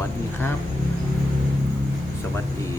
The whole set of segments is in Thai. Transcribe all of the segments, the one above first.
วัสดีครับ สวัสดี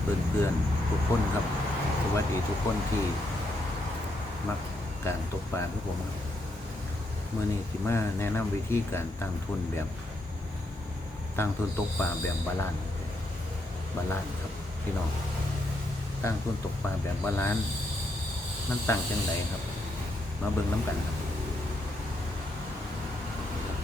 เพื่อนเพื่อนๆทุกคนครับ สวัสดีทุกคนที่มักการตกปลาทุกผมครับเมื่อนี้ที่มาแนะนำวิธีการตั้งทุนแบบ ตั้งทุนตกปลาแบบบาลานซ์บาลานซ์ครับพี่น้องตั้งทุนตกปลาแบบบาลานซ์มันตั้งจังไดครับ มาเบิ่งน้ำกันครับ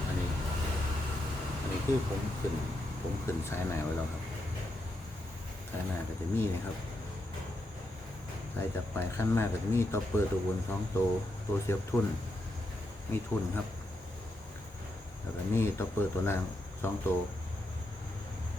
อันนี้ อันนี้ คือผมขึ้น ผมขึ้นซ้ายหนาไว้แล้วครับซ้ายหนาก็จะมีนะครับไล่จากไปขั้นหน้าก็จะมีตัวเปิดตัวบนสองตัวตัวเสียบทุน มีทุนครับ แล้วก็มีตัวเปิดตัวล่างสองตัว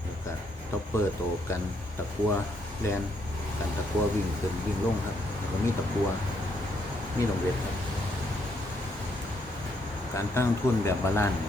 แล้วก็ตัวเปิดตัวกันตะกัวแลนกันตะกัววิ่งขึ้นวิ่งลงครับแล้วก็มีตะกัวมีลงเวทครับ การตั้งทุนแบบบาลานซ์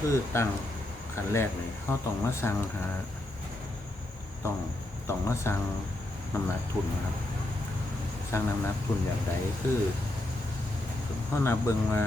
คือตั้งขั้นแรกเลยเขาต้องมาสั่งหาต้องต้องมาสั่งน้ำหนักทุนนะครับสั่งน้ำหนักทุนแบบใดคือเขานับเบิ่งว่า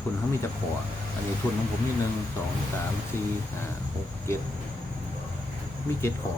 ทุนเขามีจะขออันนี้ทุนของผมมีหนึ่งสองสามสี่ห้าหกเจ็ดมีเจ็ดขอ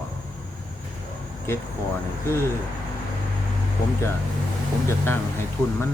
เจ็ดขอนี่คือ ผมจะผมจะตั้งให้ทุนมัน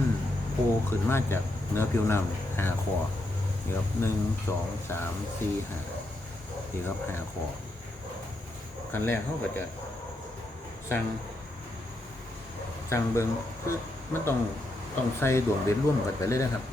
โผล่ขึ้นมาจากเนื้อผิวหนังหาคอ นี่ครับหนึ่งสองสามสี่ห้านี่ครับห้าคอขั้นแรกเขาก็จะสั่งสั่งเบิงคือมันต้องต้องใส่ดวงเบ็ดร่วมกันไปเลยนะครับ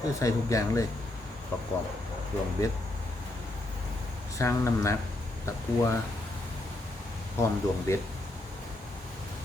คือใส่ทุกอย่างเลย ประกอบดวงเบ็ดสร้างน้ำหนัก ตะกัวพร้อมดวงเบ็ด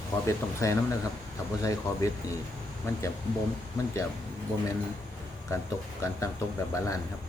คอเบ็ดต้องใส่น้ำนะครับถ้าบ่ใส่คอเบ็ดนี่มันจะบ่มมันจะบ่แมน การตกการตั้งตกแบบบาลานซ์ครับ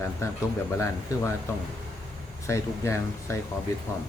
การตั้งตกแบบบาลานซ์คือว่าต้องใส่ทุกอย่างใส่ขอบิดพร้อม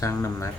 สร้างน้ำหนัก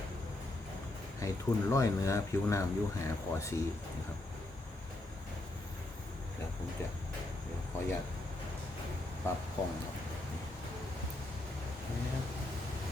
ให้ทุนร้อยเนื้อผิวน้ำอยู่หาขอสีนะครับเดี๋ยวผมจะเดี๋ยวขออยากปรับกล้องครับ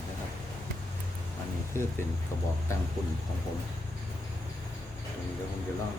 นะครับ อันนี้คือเป็นกระบอกตั้งทุนของผม เดี๋ยวผมจะลอง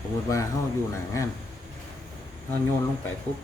สมมติว่าเฮาอยู่หนางาน เาโยนลงไปปุ๊บ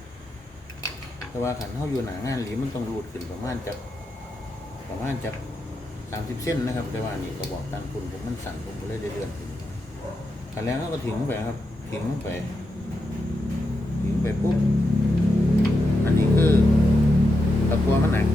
แต่ว่าขันเฮาอยู่หนางานหรือมันต้องรูดขึ้นประมาณจากประมาณจากสามสิบเส้นนะครับ แต่ว่านี่กระบอกตั้งคุณผมมันสั่นผมก็เลยได้เลื่อนขึ้นขันแล้วก็ทิ้งไปครับทิ้งไปทิ้งไปปุ๊บอันนี้คือตะกัวมันหนัก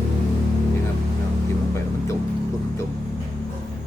นี่ครับเราทิ้งลงไปแล้วมันจมทุนมันจม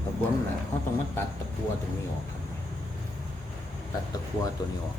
ตะกัวมันหนักเขาต้องมาตัดตะกัวตรงนี้ออก ตัดตะกัวตัวนี้ออก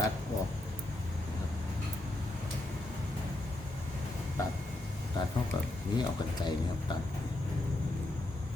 ตัดออก ตัด ตัดเท่ากับนี้เอากันไกลนี่ครับตัด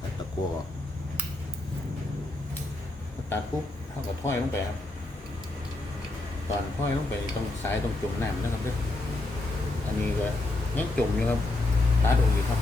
ตัดตะกัวออกตัดปุ๊บเท่ากับถ้อยลงไปครับ ตอนถ้อยลงไปต้องสายต้องจมน้ำนะครับเด้ออันนี้ก็ยังจมอยู่ครับตัดออกอีกครับ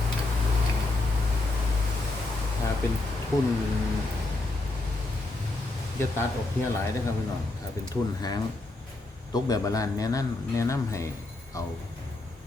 ถ้าเป็นทุนจะตัดออกเที่ยหลายได้ครับพี่น้องถ้าเป็นทุนหาง ตกแบบบาลานแนะนำแนะนำให้เอา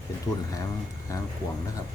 เป็นทุนหางหางขวงนะครับ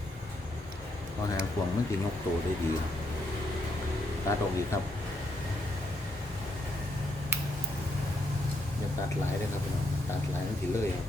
เพราะหางขวงมันจะยกตัวได้ดีตัดออกอีกครับอย่าตัดหลายนะครับพี่น้องตัดหลายนั่นทีเลยครับ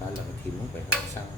ตัดแล้วก็ทิ้งลงไปครับสร้าง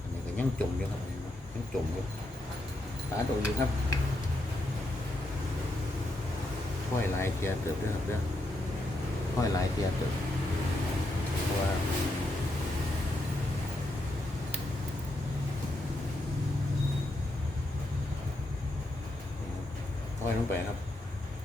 อันนี้ก็ยังจมอยู่ครับยังจมอยู่ตัดออกอีกครับค่อยหลายเทียเติบเด้อครับเด้อ ค่อยหลายเทียเติบเพราะว่าค่อยลงไปครับ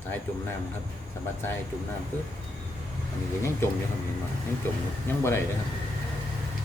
สายจุ่มน้ำครับสะบัดสายจุ่มน้ำปึ๊บอันนี้ยังจมอยู่ครับเห็นไหมยังจมอยู่ยังบ่ได้เลยครับ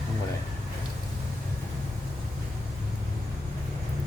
ยังบ่ได้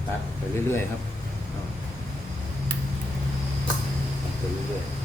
ตัดไปเรื่อยๆครับตัดไปเรื่อยๆ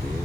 หรือ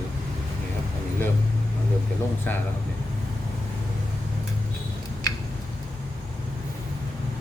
นี่ครับอันนี้เริ่มมันเริ่ม จะล่งซาแล้วครับเนี่ย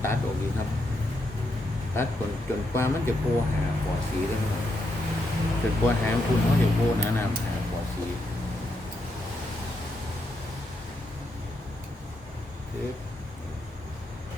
ตัดออกดีครับตัดจนจนกว่ามันจะโพหาปอสีแล้วครับจนกว่าหางคุณเขาจะโพหนาน้ำหาปอสีปึ๊บ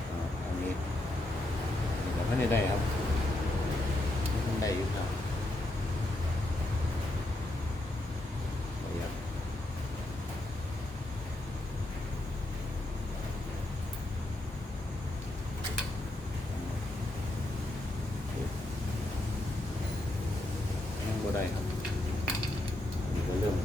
อ่าอันนี้อันนี้ก็ไม่ได้ได้ครับไม่ได้อยู่ครับ ขออนุญาต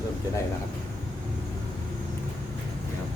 ริ่มจะได้แล้วครับนี่ครับ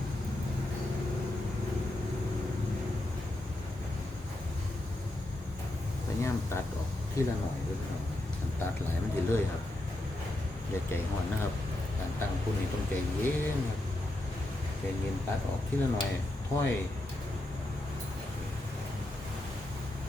พยามตัดออกที่ละหน่อยด้วยนะครับการตัดหลายมันจะเลื่อยครับอย่าใจห่อนนะครับ การตั้งพุ่นนี้ต้องใจเย็นครับใจเย็นตัดออกที่ละหน่อยถ้อย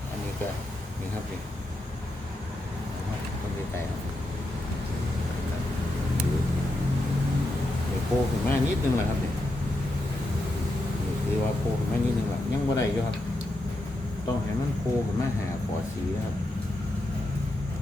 อันนี้ก็นี่ครับนี่นะครับคนใจใจครับโผล่ขึ้นมานิดนึงแหละครับนี่นี่คือว่าโผล่ขึ้นมานิดนึงแหละยังบ่ได้อยู่ครับ ต้องให้มันโผล่ขึ้นมาหาขอสีนะครับ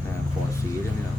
หาขอสีได้ไหมครับ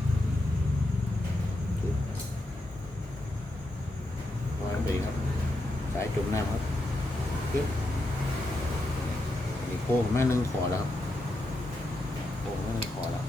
วางไปครับ สายจมน้ำครับปึ๊บนี่โผล่ขึ้นมาหนึ่งขอแล้วครับโผล่ขึ้นมาหนึ่งขอแล้ว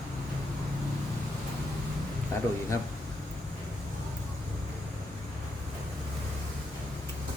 ตัดออกอีกครับ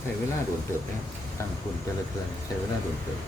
ใช้เวลาโดนเติบนะครับตั้งคุณแต่ละเทือนใช้เวลาโดนเติบ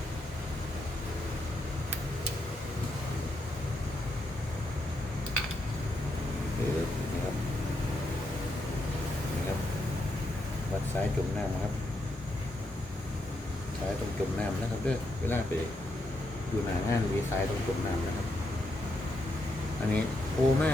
หรือนี่ครับนี่ครับ วัด สายจมน้ำครับ สายตรงจมน้ำนะครับเด้อเวลาไปอยู่หน้างานมีสายตรงจมน้ำนะครับ อันนี้โพมา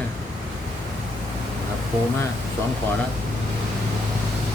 นะครับโพมาสองขอแล้ว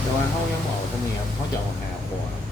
แต่ว่าเขายังบอกตรงนี้ครับเขาจะเอาหาขอครับ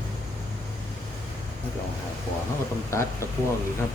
เขาจะเอาหาขอเขาก็ต้องตัดตะพวกอีกครับ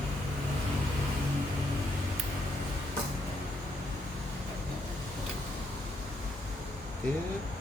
ปึ๊บ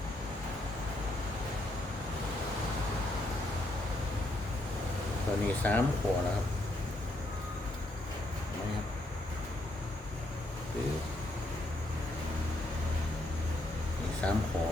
ตอนนี้สามขวแล้วครับนะครับปึ๊บนี่สามขอ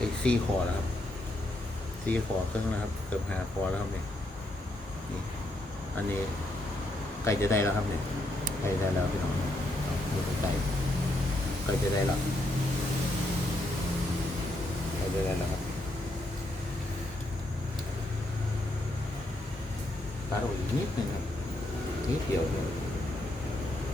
อีกสี่ขอแล้วครับสี่ขอครึ่งแล้วครับ เกือบห้าขอแล้วครับเนี่ยนี่อันนี้ใกล้จะได้แล้วครับเนี่ยใกล้ได้แล้วพี่น้องดูใกล้ใกล้จะได้แล้วไปได้แล้วครับ ตัดออกอีกนิดหนึงครับนิดเดียวเอง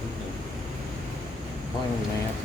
นิดหนึงห้อยลงไหมครับ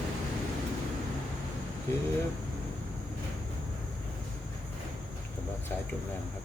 คือสำหรับสายจมน้ำครับ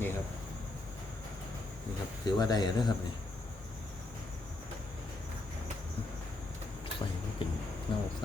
นี่ครับนี่ครับ ถือว่าได้แล้วนะครับนี่ไฟไม่เป็น เงาไฟ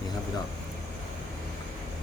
นี่ครับพี่น้อง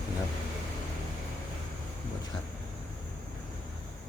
นี่ครับบชัด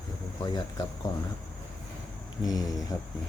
เดี๋ยวผมขอหยัดกลับกล่องนะครับ นี่ครับนี่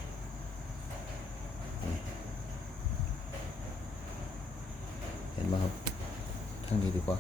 เห็นไหมครับทางนี้ดีกว่า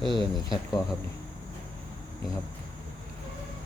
เออ นี่แคทก็ครับนี่นี่ครับ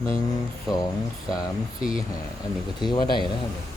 หนึ่งสองสามสี่หาอันนี้ก็ถือว่าได้แล้วครับเนี่ย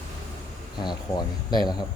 หาคอนี่ได้แล้วครับ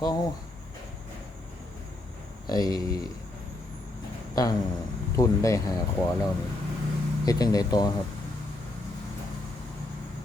ก็ไอตั้งทุนได้หาคอแล้วนี่เฮ็ดจังไดต่อครับ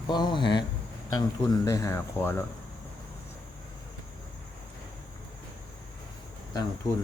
ก็หาตั้งทุนได้หาคอแล้ว ตั้งทุน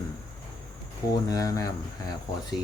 โพเนื้อน้ำหาคอสี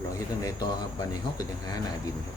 เราเฮ็ดจังไดต่อครับบัดนี้เขาก็จะหาหน้าดินครับ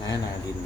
หาหน้าดิน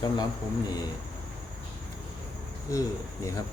สำหรับผมนี่ คือนี่ครับ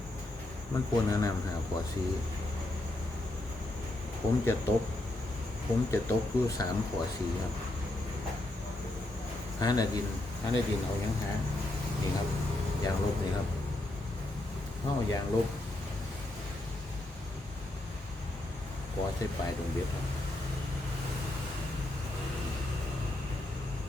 มันปวนแนะนำหาขวสีผมจะตก ผมจะตกอยู่สามขวสีครับหาหน้าดินหาหน้าดินเอาหยังหานี่ครับยางลบนี่ครับเอายางลบกอใช้ปลายตรงเบ็ดครับ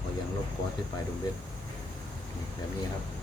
เอยางลบกอใช้ปลายตรงเบ็ดแบบนี้ครับ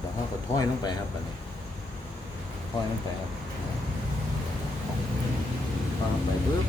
แล้วเขาก็ถอยลงไปครับแบบนี้ถอยลงไปครับถอยลงไปปึ๊บ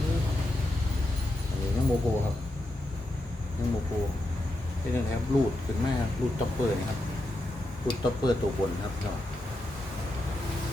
ปึ๊บอันนี้ยังโมโกครับยังโมโกเป็นยังไงครับรูดขึ้นมาครับรูดต็อปเปอร์นี่ครับรูดต็อปเปอร์ตัวบนครับเนาะ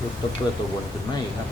ลูกตะเพื่อตัวบนขึ้นไม่ครับ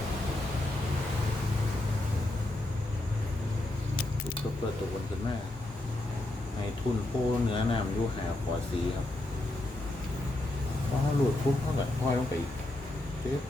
ลูกตะเพื่อตัวบนขึ้นมา ให้ทุนโพเนื้อน้ำยู่หาขอสีครับพอหลุดปุ๊บเขาก็ห้อยลงไปอีกปึ๊บ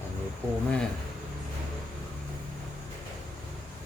อันนี้โพแม่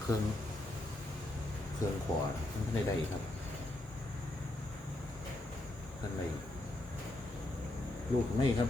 เครื่องเครื่องขวามันไม่ได้ได้อีกครับข้างในลูดไม่ครับ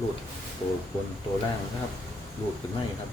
ลูดตัวบนตัวล่างนะครับลูดขึ้นไม่ครับ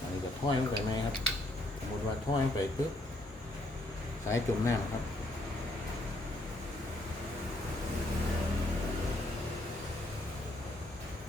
อันนี้จะถ้อยลงไปไหมครับ สมมติว่าถ้อยไปปุ๊บสายจมน้ำครับ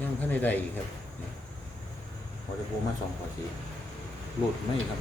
ยังข้างในใดอีกครับพอจะพูมาสองขอสีหลุดไหมครับ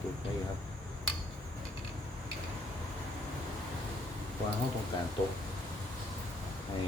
หลุดไหมครับวาเขาต้องการตกให้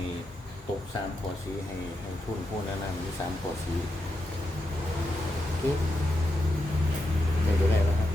ตกสามขอสีให้ให้ทุนผู้แนะนำมีสามขอสี ปุ๊บไปดูได้แล้วครับ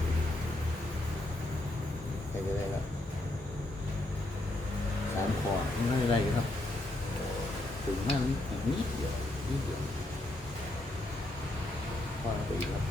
ไปดูได้แล้วสามขอนี่ไม่ได้อยู่ครับถึงนั่นนิดเดียวนิดเดียวพอไปอีกครับ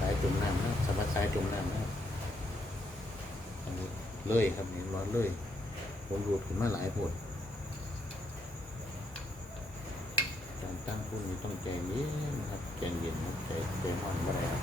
สายจมน้ำนะครับสำหรับสายจมน้ำนะครับอันนี้เลยครับนี่ร้อนเลยผมรูดขึ้นมาหลายปวดการ ตั้งพุ่นนี่ต้องใจเย็นนะครับใจเย็นครับใจใจห่อนไม่ได้ครับ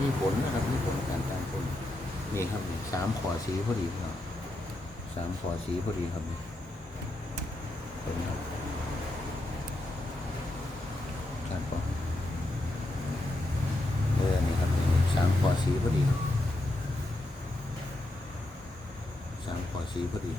มีผลนะครับมีผลการตั้งพุ่นนี่ครับนี่สามขอสีพอดีครับสามขอสีพอดีครับนี่เห็นครับการป้องเออนี่ครับสามขอสีพอดีสามขอสีพอดี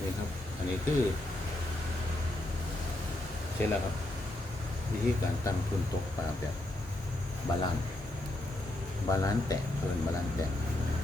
นี่ครับ อันนี้คือ เสร็จแล้วครับ วิธีการตั้งทุนตกปลาแบบบาลานซ์บาลานซ์แตะเพิ่นบาลานซ์แตะ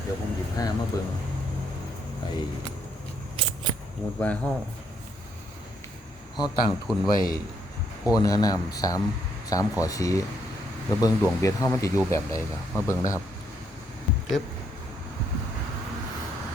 เดี๋ยวผมหยิบผ้ามาเบิ่งไอ้มมุดว่าห้อห้อตั้งทุนไว้โพเนื้อนำสามสามขอชี้แล้วเบิงดวงเบียดเข้ามันจะอยู่แบบใดก็มาเบิงนะครับจึ๊บ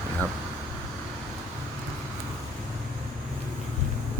นะครับ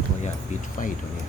ตัวอยางปิดไฟตัวนี้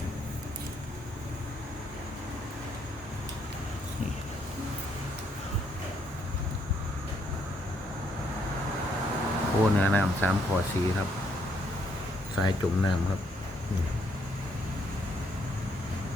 โพเนื้อนำ สามขอชี้ครับ สายจมน้ำครับ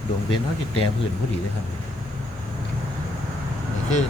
ดวงเวียนเขาจะแตะพื้นพอดีเลยครับนี่คือ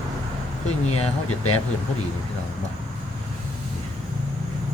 คือเงียเขาจะแตะพื้นพอดีพี่น้องบอก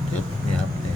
ทึบเนี่ยครับเนี่ย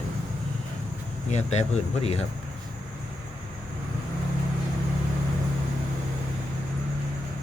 เงียแตะพื้นพอดีครับ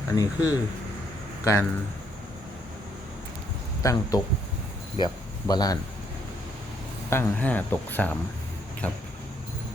อันนี้คือการตั้งตกแบบบาลานซ์ ตั้งห้าตกสามครับ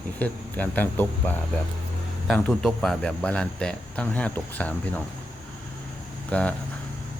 นี่คือการตั้งตกปลาแบบตั้งทุนตกปลาแบบบาลานแตะตั้งห้าตกสามพี่น้องก็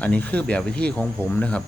อันนี้คือแบบวิธีของผมนะครับ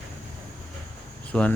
ส่วน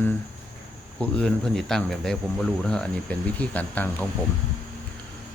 ผู้อื่นเพื่อนที่ตั้งแบบใดผมไม่รู้นะครับอันนี้เป็นวิธีการตั้งของผม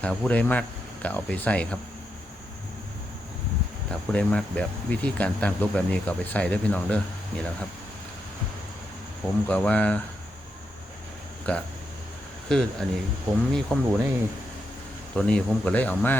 ถ้าผู้ใดมากก็เอาไปใส่ครับ ถ้าผู้ใดมากแบบวิธีการตั้งตกแบบนี้ก็เอาไปใส่เด้อพี่น้องเด้อนี่แหละครับ ผมก็ว่า ก็คืออันนี้ผมมีความรู้ในตัวนี้ผมก็เลยเอามา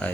ไอ้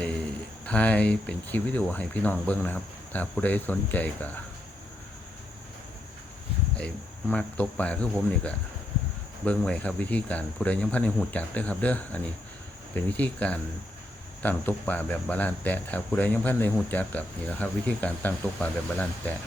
ถ่ายเป็นคลิปวิดีโอให้พี่น้องเบิ่งนะครับ ถ้าผู้ใดสนใจก็ไอ้มักตกปลาคือผมนี่ก็เบิ่งไว้ครับ วิธีการผู้ใดยังพันในหูจักด้อครับ เด้ออันนี้เป็นวิธีการตั้งตกปลาแบบบาลานซ์แตะถ้าผู้ใดยังพันในหูจักกับนี่แหละครับ วิธีการตั้งตกปลาแบบบาลานซ์แตะ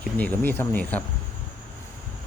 คลิปนี้ก็มีท่านี้ครับ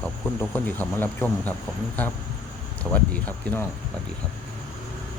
ขอบคุณทุกคนที่เข้ามารับชมครับขอบคุณครับ สวัสดีครับพี่น้องสวัสดีครับ